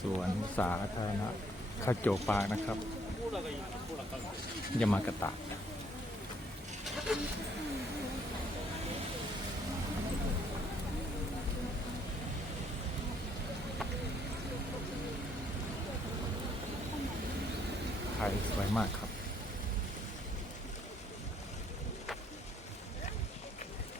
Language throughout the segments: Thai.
สวนสาธารณะคาโจปาร์นะครับยามากตะ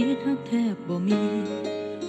หัวสีทักแทบบ่มี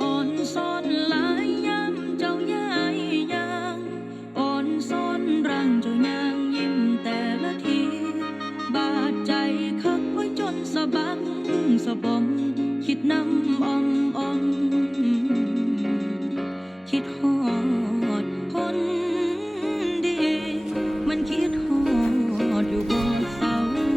อ่อนซ่อนหลายย้ำเจ้ายายยางอ่อนซ่อนร่างเจ้ายางยิ้มแต่ละที บาดใจคักไว้จนสะบักสะบอมคิดนำ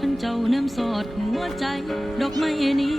ขันเจ้าแนมสอดหัวใจ ดอกไม้นี้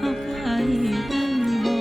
หักไว้ได้บ่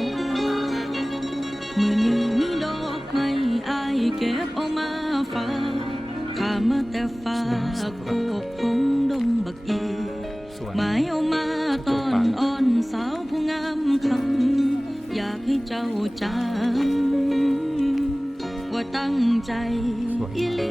มือนี้มีดอกไม้อายเก็บเอามาฝากข้ามาแต่ฟ้าโคกพงดงบักอีสวนหมายเอามาตอนอ่อนสาวผู้งามคำอยากให้เจ้าจำว่าตั้งใจอีหลี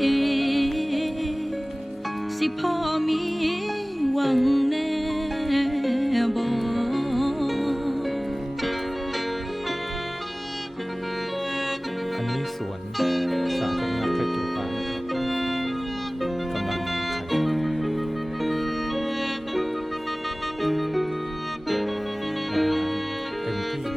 สิพ่อมี ห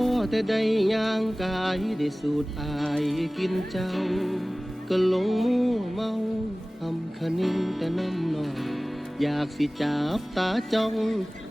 พ่อแต่ได้ย่างกายได้สูดอายกินเจ้า ก็หลงมั่วเมาทำคะนิ่งแต่น้ำนองอยากสิจับตาจ้อง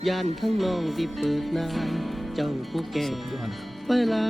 ย่านทั้งน้องที่เปิดนานเจ้าผู้แก่สุดยอดครับไปลา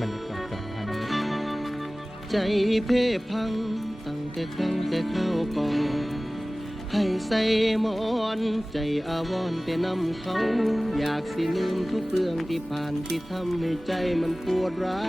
บรรยากาศการหาน้ำใจเพ่พังตั้งแต่ครั้งแต่คราวก่อน ให้ใส่หมอนใจอาวรณ์แต่นำเขา อยากสิลืมทุกเรื่องที่ผ่านที่ทำให้ใจมันปวดร้า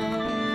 ว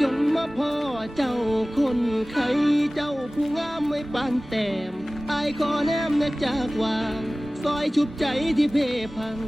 จนมาพ่อเจ้าคนไข้เจ้าผู้งามไม่ปานแต้มอายขอแนมนะจากวางซอยชุบใจที่เพ่พัง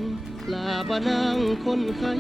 ลาบนางคนไข้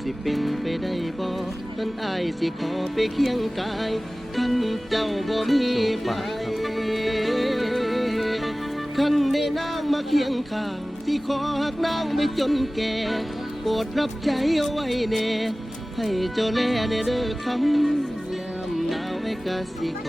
สิเป็นไปได้บ่ท่านอายสิขอไปเคียงกายคันเจ้าบ่มีไปคั มาเคียงข้างสิขอหักนางไปจนแก่โปรดรับใจเอาไว้แน่ให้เจ้าแลในเด้อคำยามหนาวไอ้กาสีก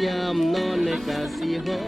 อยามนอนไอ้กาสีหอ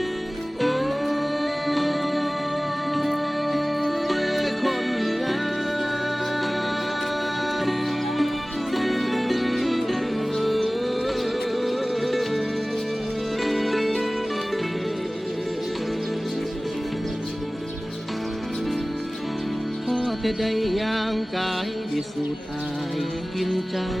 แต่ได้ย่างกายได้สูดอายกินจัง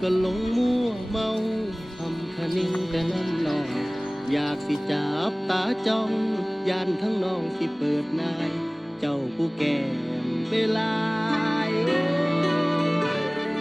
ก็หลงมั่วเมาทำคะนิ่งแต่น้ำนองอยากสิจับตาจ้องยานทั้งน้องสิเปิดนาย เจ้าผู้แก่เวลาย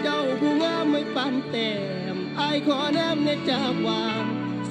เจ้าผู้งามไม่ปานแต้มอายขอแนมในจากวาง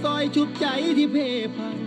ซอยชุบใจที่เพพัง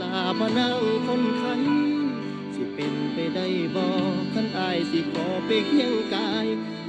ลามานั่งคนไข้ เป็นไปได้บ่ขันอายสิขอไปเคียงกาย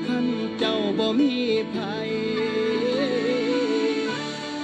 ขันเจ้าบ่มีภัย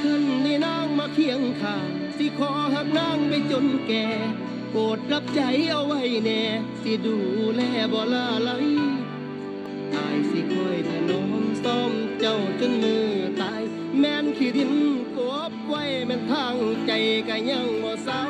ขึ้นในนางมาเคียงข้างสิขอหักนางไปจนแก่โปรดรับใจเอาไว้แน่สิดูแลบ่ลาไหลตายสิคอยถนอมซ่อมเจ้าจนมือตาย แม่นขี้ดินกบไว้แม่นทางใจก็ยังบ่เศร้า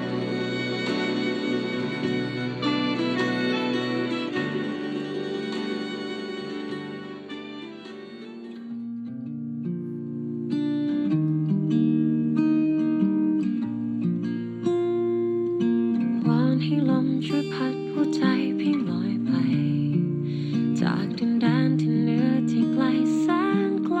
จากดินแดนที่เหนือที่ไกลแสนไกล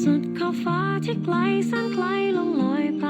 สุดขอบฟ้าที่ไกลแสนไกลลงลอยไป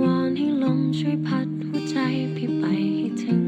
วอนให้ลมช่วยพัดหัวใจพี่ไปให้ถึง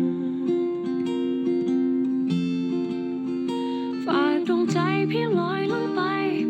ฝากดวงใจพี่ลอยลงไป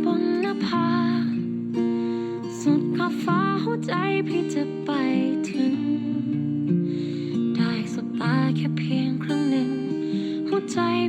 บนนภา สุดขอบฟ้าหัวใจพี่จะไป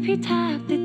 วใ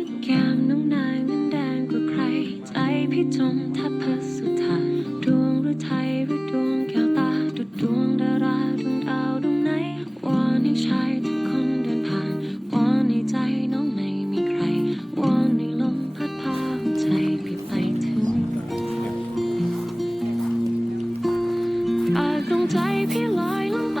พี่ลอยลงไป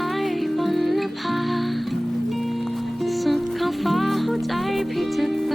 บนนภาสุดขอบฟ้าหัวใจพี่จะไป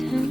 ถึง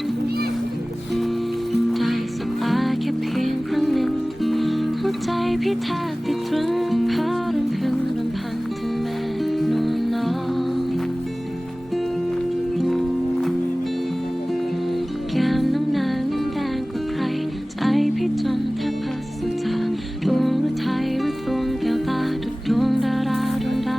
ได้สบตาแค่เพียงครั้งหนึ่งหัวใจพี่แทบติดตรึง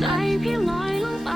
ใจพี่ลอยลงไป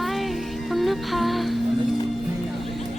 บนนภา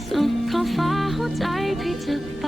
สุดขอบฟ้าหัวใจพี่จะไป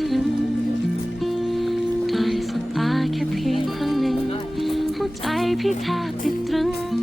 ถึงได้สบตาแค่เพียงครั้งหนึ่งหัวใจพี่แทบติดตรึง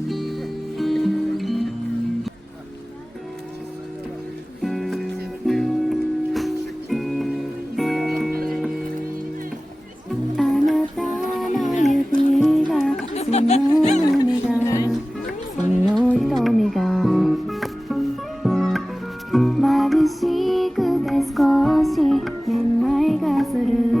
する